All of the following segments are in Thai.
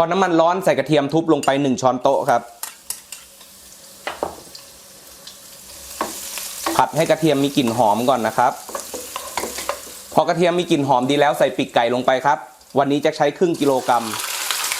พอน้ำมันร้อนใส่กระเทียมทุบลงไปหนึ่งช้อนโต๊ะครับ ผัดให้กระเทียมมีกลิ่นหอมก่อนนะครับ พอกระเทียมมีกลิ่นหอมดีแล้วใส่ปีกไก่ลงไปครับ วันนี้จะใช้ครึ่งกิโลกรัม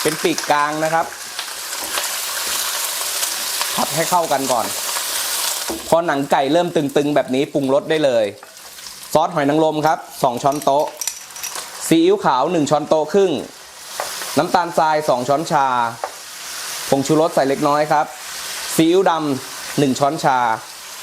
เป็นปีกกลางนะครับ ผัดให้เข้ากันก่อน พอหนังไก่เริ่มตึงๆ แบบนี้ปรุงรสได้เลย ซอสหอยนางรมครับ 2 ช้อนโต๊ะซีอิ๊วขาว 1 ช้อนโต๊ะครึ่ง น้ำตาลทราย 2 ช้อนชา ผงชูรสใส่เล็กน้อยครับ ซีอิ๊วดำ1ช้อนชา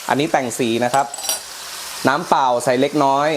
อันนี้แต่งสีนะครับ น้ำเปล่าใส่เล็กน้อย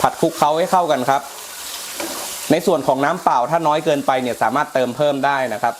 ผัดคลุกเคล้าให้เข้ากันครับ ในส่วนของน้ำเปล่าถ้าน้อยเกินไปเนี่ยสามารถเติมเพิ่มได้นะครับ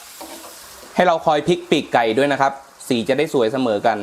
ให้เราคอยพลิกปีกไก่ด้วยนะครับ สีจะได้สวยเสมอกัน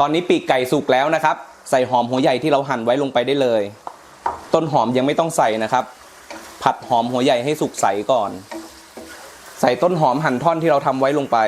ตอนนี้ปีกไก่สุกแล้วนะครับ ใส่หอมหัวใหญ่ที่เราหั่นไว้ลงไปได้เลย ต้นหอมยังไม่ต้องใส่นะครับ ผัดหอมหัวใหญ่ให้สุกใสก่อน ใส่ต้นหอมหั่นท่อนที่เราทำไว้ลงไป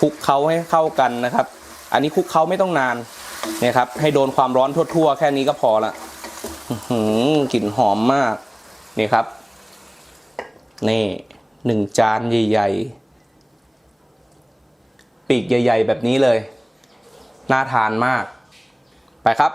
คลุกเคล้าให้เข้ากันนะครับ อันนี้คลุกเคล้าไม่ต้องนานเนี่ยครับ ให้โดนความร้อนทั่วๆ แค่นี้ก็พอละหือกลิ่นหอมมาก นี่ครับ นี่หนึ่งจานใหญ่ๆ ปีกใหญ่ ๆ แบบนี้เลย น่าทานมาก ไปครับ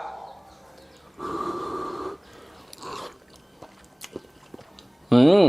อืม